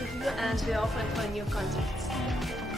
and we are open for new contacts.